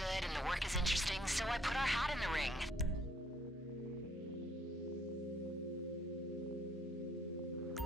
good and the work is interesting, so I put our hat in the ring.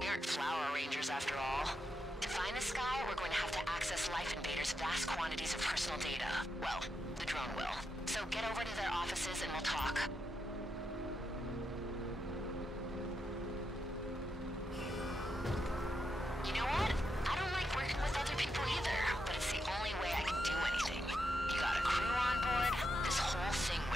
We aren't flower arrangers after all. To find the sky, we're going to have to access Life Invader's vast quantities of personal data. Well, the drone will. So get over to their offices and we'll talk.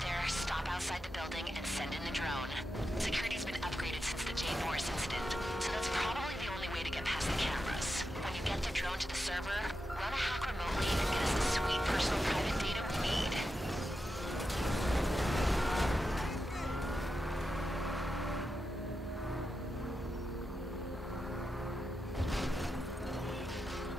There, stop outside the building and send in the drone.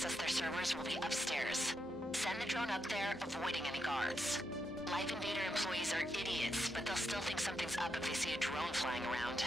Access their servers will be upstairs. Send the drone up there, avoiding any guards. Life Invader employees are idiots, but they'll still think something's up if they see a drone flying around.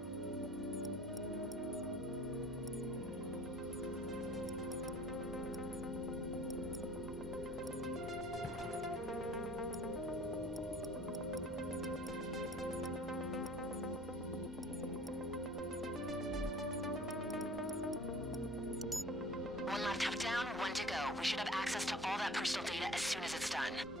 Down, one to go. We should have access to all that personal data as soon as it's done.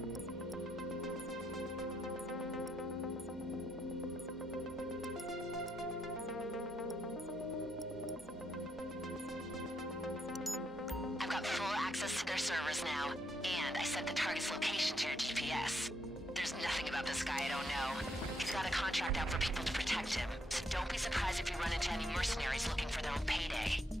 Servers now, and I set the target's location to your GPS. There's nothing about this guy I don't know. He's got a contract out for people to protect him, so don't be surprised if you run into any mercenaries looking for their own payday.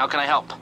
How can I help?